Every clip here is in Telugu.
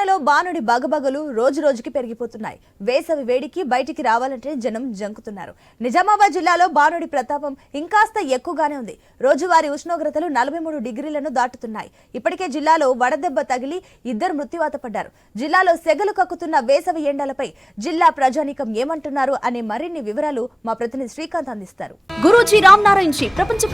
తెలంగాణలో బానుడి బగబగలు రోజు రోజుకి పెరిగిపోతున్నాయి. వేసవి వేడికి బయటికి రావాలంటే జనం జంకుతున్నారు. నిజామాబాద్ జిల్లాలో బానుడి ప్రతాపం ఇంకాస్త ఎక్కువగానే ఉంది. రోజువారీ ఉష్ణోగ్రతలు నలభై మూడు డిగ్రీలను దాటుతున్నాయి. ఇప్పటికే జిల్లాలో వడదెబ్బ తగిలి ఇద్దరు మృత్యువాత పడ్డారు. జిల్లాలో సెగలు కక్కుతున్న వేసవి ఎండలపై జిల్లా ప్రజానీకం ఏమంటున్నారు అనే మరిన్ని వివరాలు మా ప్రతినిధి శ్రీకాంత్ అందిస్తారు. గురూజీ రామ్ నారాయణ్ జీ ప్రపంచ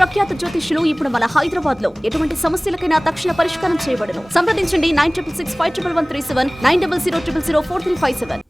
ప్రఖ్యాత జ్యోతిష్యులు ఇప్పుడు మన హైదరాబాద్లో ఎటువంటి సమస్యలకైనా తక్షణ పరిష్కారం చేయబడను. సంప్రదించండి nine triple six five triple one three seven nine double zero triple zero four three five seven.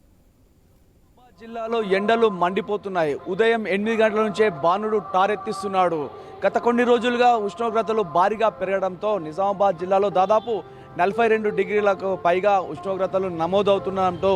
జిల్లాలో ఎండలు మండిపోతున్నాయి. ఉదయం ఎనిమిది గంటల నుంచే బాణుడు టారెత్తిస్తున్నాడు. గత కొన్ని రోజులుగా ఉష్ణోగ్రతలు భారీగా పెరగడంతో నిజామాబాద్ జిల్లాలో దాదాపు నలభై రెండు డిగ్రీలకు పైగా ఉష్ణోగ్రతలు నమోదవుతుండడంతో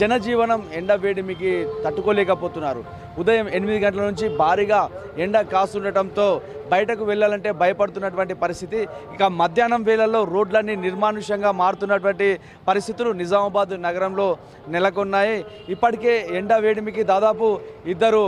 జనజీవనం ఎండవేడిమికి తట్టుకోలేకపోతున్నారు. ఉదయం ఎనిమిది గంటల నుంచి భారీగా ఎండ కాస్తుండటంతో బయటకు వెళ్ళాలంటే భయపడుతున్నటువంటి పరిస్థితి. ఇక మధ్యాహ్నం వేళల్లో రోడ్లన్నీ నిర్మానుష్యంగా మారుతున్నటువంటి పరిస్థితులు నిజామాబాద్ నగరంలో నెలకొన్నాయి. ఇప్పటికే ఎండ వేడిమికి దాదాపు ఇద్దరు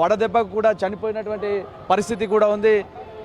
వడదెబ్బకు కూడా చనిపోయినటువంటి పరిస్థితి కూడా ఉంది.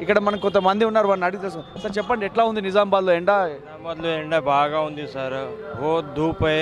ఇక్కడ మనకు కొంతమంది ఉన్నారు వాడిని అడిగితే సార్ చెప్పండి ఎట్లా ఉంది నిజామాబాద్లో ఎండ? నిజామాబాద్లో ఎండ బాగా ఉంది సార్. ఓ ధూపే.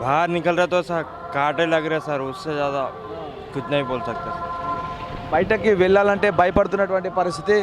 बाहर निकल रहे तो सर कांटे लग रहे सर उससे ज़्यादा कुछ नहीं बोल सकते सर బయటకి వెళ్ళాలంటే భయపడుతున్నటువంటి పరిస్థితి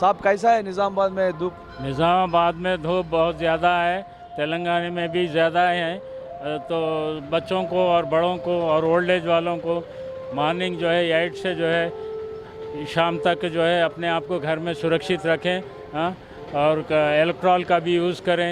సాబ్ కైసా హై నిజామాబాద్ మే ధూప్ निज़ामाबाद में धूप बहुत ज़्यादा है तेलंगाना में भी ज़्यादा है अ, तो बच्चों को और बड़ों को और ओल्ड एज वालों को मॉर्निंग जो है एट से जो है शाम तक जो है अपने आप को घर में सुरक्षित रखें हाँ और इलेक्ट्रॉल का भी यूज़ करें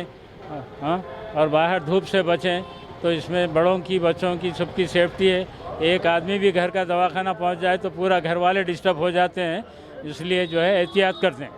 हाँ और बाहर धूप से बचें तो इसमें बड़ों की बच्चों की सबकी सेफ्टी है एक आदमी भी घर का दवाखाना पहुंच जाए तो पूरा घर वाले डिस्टर्ब हो जाते हैं इसलिए जो है एहतियात करते हैं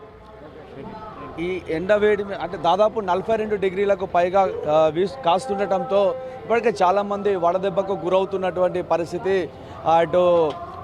ఈ ఎండ వేడిమి అంటే దాదాపు నలభై రెండు డిగ్రీలకు పైగా ఆ, వీస్ కాస్తుండటంతో ఇప్పటికే చాలామంది వడదెబ్బకు గురవుతున్నటువంటి పరిస్థితి ఆ, అటు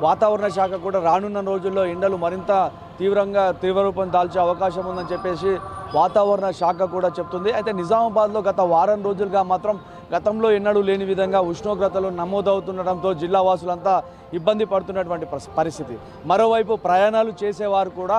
వాతావరణ శాఖ కూడా రానున్న రోజుల్లో ఎండలు మరింత తీవ్రంగా తీవ్రరూపం దాల్చే అవకాశం ఉందని చెప్పేసి వాతావరణ శాఖ కూడా చెప్తుంది అయితే నిజామాబాద్లో గత వారం రోజులుగా మాత్రం గతంలో ఎన్నడూ లేని విధంగా ఉష్ణోగ్రతలు నమోదవుతుండటంతో జిల్లా వాసులంతా ఇబ్బంది పడుతున్నటువంటి పరిస్థితి. మరోవైపు ప్రయాణాలు చేసేవారు కూడా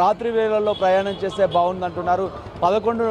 రాత్రి వేళల్లో ప్రయాణం చేస్తే బాగుందంటున్నారు పదకొండు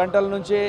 గంటల నుంచి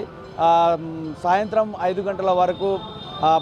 సాయంత్రం ఐదు గంటల వరకు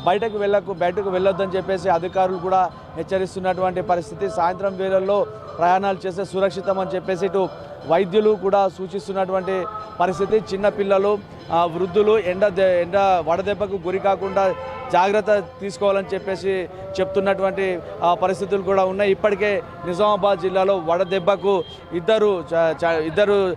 బయటకు వెళ్ళకు బయటకు వెళ్ళొద్దని చెప్పేసి అధికారులు కూడా హెచ్చరిస్తున్నటువంటి పరిస్థితి. సాయంత్రం వేళల్లో ప్రయాణాలు చేస్తే సురక్షితం అని చెప్పేసి ఇటు వైద్యులు కూడా సూచిస్తున్నటువంటి పరిస్థితి. చిన్నపిల్లలు వృద్ధులు ఎండ దె- ఎండ వడదెబ్బకు గురి కాకుండా జాగ్రత్త తీసుకోవాలని చెప్పేసి చెప్తున్నటువంటి పరిస్థితులు కూడా ఉన్నాయి. ఇప్పటికే నిజామాబాద్ జిల్లాలో వడదెబ్బకు ఇద్దరు చ- చ- ఇద్దరు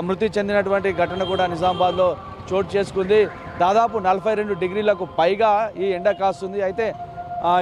మృతి చెందినటువంటి ఘటన కూడా నిజామాబాద్లో చోటు చేసుకుంది. దాదాపు నలభై రెండు డిగ్రీలకు పైగా ఈ ఎండ కాస్తుంది. అయితే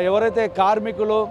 ఎవరైతే కార్మికులు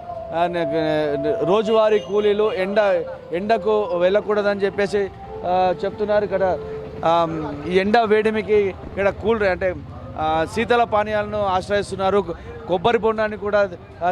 రోజువారీ కూలీలు ఎండ ఎండకు వెళ్ళకూడదని చెప్పేసి చెప్తున్నారు. ఇక్కడ ఈ ఎండ వేడిమికి ఇక్కడ కూల్ అంటే శీతల పానీయాలను ఆశ్రయిస్తున్నారు. కొబ్బరి బొండాన్ని కూడా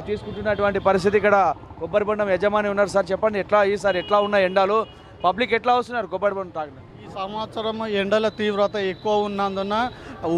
తీసుకుంటున్నటువంటి పరిస్థితి ఇక్కడ. కొబ్బరి బొండం యజమాని ఉన్నారు. సార్ చెప్పండి ఎట్లా ఈసారి ఎట్లా ఉన్నాయి ఎండాలు? పబ్లిక్ ఎట్లా వస్తున్నారు కొబ్బరి బొండం తాగడానికి ఈ సంవత్సరం ఎండల తీవ్రత ఎక్కువ ఉన్నందున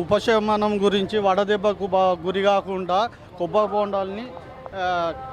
ఉపశమనం గురించి వడదెబ్బకు గురి కాకుండా కొబ్బరి బొండాలని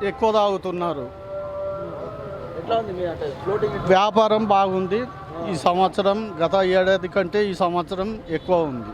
ఎక్కువ తాగుతున్నారు. ఎట్లా ఉంది మీ అంటే ఫ్లోటింగ్ వ్యాపారం బాగుంది. ఈ సంవత్సరం గత ఏడాది కంటే ఈ సంవత్సరం ఎక్కువ ఉంది.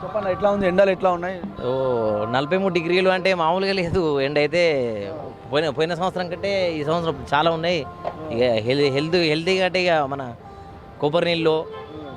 చెప్పండి ఎట్లా ఉంది? ఎండలు ఎట్లా ఉన్నాయి? ఓ నలభై మూడు డిగ్రీలు అంటే మామూలుగా లేదు. ఎండ అయితే పోయిన పోయిన సంవత్సరం కంటే ఈ సంవత్సరం చాలా ఉన్నాయి. ఇక హెల్త్ హెల్త్ హెల్తీగా అంటే ఇక మన కొబ్బరి నీళ్ళు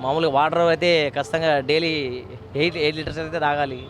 మామూలుగా వాటర్ అయితే ఖచ్చితంగా డైలీ ఎయిట్ ఎయిట్ లీటర్స్ అయితే తాగాలి.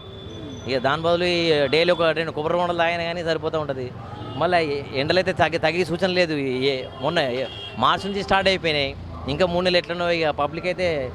ఇక దాని బదులు ఈ డైలీ ఒక రెండు కొబ్బరి బొండలు తాగినా కానీ సరిపోతూ ఉంటుంది. మళ్ళీ ఎండలైతే తగ్గి తగ్గే సూచన లేదు ఏ- మొన్న మార్చి నుంచి స్టార్ట్ అయిపోయినాయి. ఇంకా మూడు నెలలు ఎట్లనో ఇక పబ్లిక్ అయితే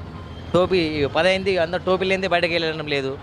టోపీ పదైంది అందరూ టోపీలు ఏంది బయటకు వెళ్ళడం లేదు.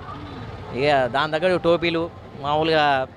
ఇక దాని దగ్గర టోపీలు మామూలుగా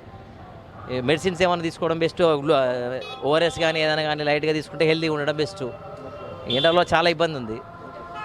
మెడిసిన్స్ ఏమైనా తీసుకోవడం బెస్ట్ ఓఆర్ఎస్ కానీ ఏదైనా కానీ లైట్గా తీసుకుంటే హెల్తీగా ఉండడం బెస్ట్. ఎండలో చాలా ఇబ్బంది ఉంది.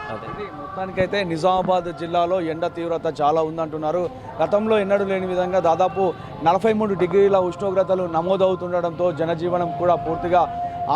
ఇది మొత్తానికైతే నిజామాబాద్ జిల్లాలో ఎండ తీవ్రత చాలా ఉందంటున్నారు. గతంలో ఎన్నడూ లేని విధంగా దాదాపు నలభై మూడు డిగ్రీల ఉష్ణోగ్రతలు నమోదవుతుండడంతో జనజీవనం కూడా పూర్తిగా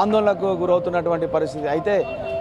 ఆందోళనకు గురవుతున్నటువంటి పరిస్థితి. అయితే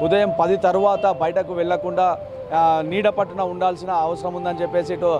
ఉదయం పది తర్వాత బయటకు వెళ్ళకుండా నీడ పట్టున ఉండాల్సిన అవసరం ఉందని చెప్పేసి ఇటు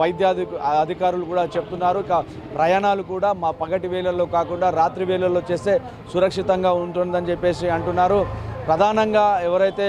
వైద్యాధి అధికారులు కూడా చెప్తున్నారు. ఇక ప్రయాణాలు కూడా మా పగటి వేళల్లో కాకుండా రాత్రి వేళల్లో చేస్తే సురక్షితంగా ఉంటుందని చెప్పేసి అంటున్నారు. ప్రధానంగా ఎవరైతే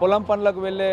పొలం పనులకు వెళ్ళే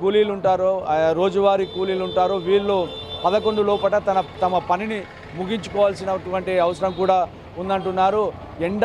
కూలీలు ఉంటారో రోజువారీ కూలీలు ఉంటారో వీళ్ళు పదకొండు లోపల తన తమ పనిని ముగించుకోవాల్సినటువంటి అవసరం కూడా ఉందంటున్నారు. ఎండ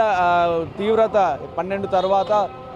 తీవ్రత పన్నెండు తర్వాత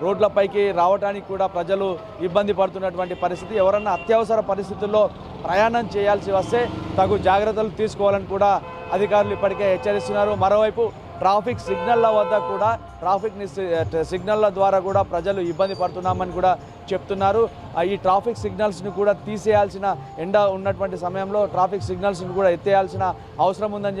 రోడ్లపైకి రావడానికి కూడా ప్రజలు ఇబ్బంది పడుతున్నటువంటి పరిస్థితి. ఎవరన్నా అత్యవసర పరిస్థితుల్లో ప్రయాణం చేయాల్సి వస్తే తగు జాగ్రత్తలు తీసుకోవాలని కూడా అధికారులు ఇప్పటికే హెచ్చరిస్తున్నారు. మరోవైపు ట్రాఫిక్ సిగ్నల్ల వద్ద కూడా ట్రాఫిక్ని సి- సిగ్నల్ల ద్వారా కూడా ప్రజలు ఇబ్బంది పడుతున్నామని కూడా చెప్తున్నారు. ఈ ట్రాఫిక్ సిగ్నల్స్ని కూడా తీసేయాల్సిన ఎండ ఉన్నటువంటి సమయంలో ట్రాఫిక్ సిగ్నల్స్ని కూడా ఎత్తేయాల్సిన అవసరం ఉందని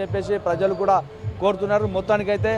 చెప్పేసి ప్రజలు కూడా కోరుతున్నారు. మొత్తానికైతే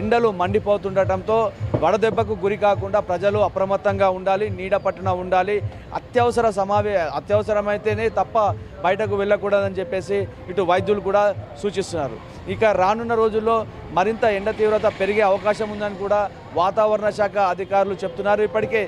ఎండలు మండిపోతుండటంతో వడదెబ్బకు గురి కాకుండా ప్రజలు అప్రమత్తంగా ఉండాలి నీడ పట్టున ఉండాలి. అత్యవసర సమావే అత్యవసరమైతేనే తప్ప బయటకు వెళ్ళకూడదని చెప్పేసి ఇటు వైద్యులు కూడా సూచిస్తున్నారు. ఇక రానున్న రోజుల్లో మరింత ఎండ తీవ్రత పెరిగే అవకాశం ఉందని కూడా వాతావరణ శాఖ అధికారులు చెప్తున్నారు. ఇప్పటికే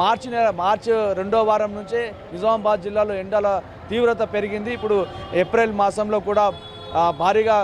మార్చి నెల మార్చి రెండో వారం నుంచే నిజామాబాద్ జిల్లాలో ఎండల తీవ్రత పెరిగింది. ఇప్పుడు ఏప్రిల్ మాసంలో కూడా భారీగా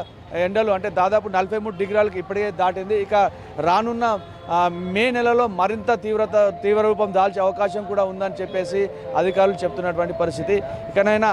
ఎండలు అంటే దాదాపు నలభై మూడు డిగ్రీలకు ఇప్పటికే దాటింది. ఇక రానున్న మే నెలలో మరింత తీవ్రత తీవ్ర రూపం దాల్చే అవకాశం కూడా ఉందని చెప్పేసి అధికారులు చెప్తున్నటువంటి పరిస్థితి. ఇకనైనా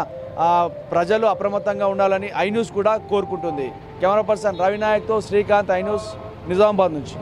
ప్రజలు అప్రమత్తంగా ఉండాలని ఐ న్యూస్ కూడా కోరుకుంటుంది. కెమెరా పర్సన్ రవినాయక్తో శ్రీకాంత్ ఐ న్యూస్ నిజామాబాద్ నుంచి.